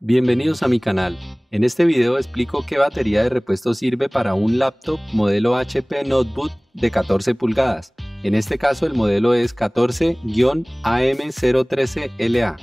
Bienvenidos a mi canal. En este video explico qué batería de repuesto sirve para un laptop modelo HP Notebook de 14 pulgadas. En este caso el modelo es 14-AM013LA.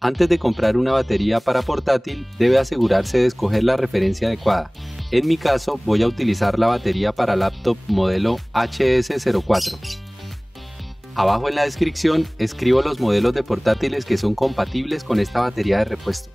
Antes de comprar una batería para portátil debe asegurarse de escoger la referencia adecuada. En mi caso voy a utilizar la batería para laptop modelo HS04. Abajo en la descripción escribo los modelos de portátiles que son compatibles con esta batería de repuesto.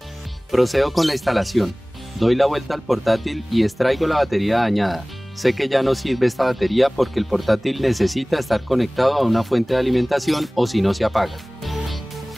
Procedo con la instalación. Doy la vuelta al portátil y extraigo la batería dañada. Sé que ya no sirve esta batería porque el portátil necesita estar conectado a una fuente de alimentación o si no se apaga.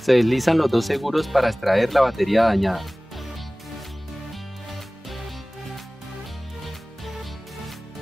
Se deslizan los dos seguros para extraer la batería dañada.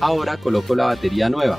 Ahora coloco la batería nueva,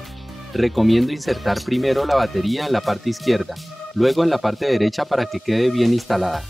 Recomiendo insertar primero la batería en la parte izquierda, luego en la parte derecha para que quede bien instalada.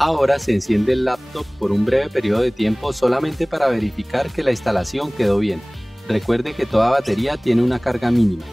Ahora se enciende el laptop por un breve periodo de tiempo solamente para verificar que la instalación quedó bien. Recuerde que toda batería tiene una carga mínima.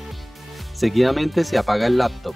Seguidamente se apaga el laptop.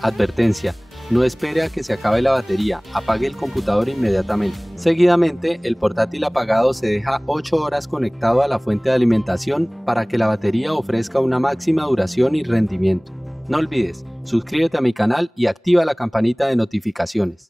Advertencia, no espere a que se acabe la batería, apague el computador inmediatamente. Seguidamente, el portátil apagado se deja 8 horas conectado a la fuente de alimentación para que la batería ofrezca una máxima duración y rendimiento. No olvides, suscríbete a mi canal y activa la campanita de notificaciones.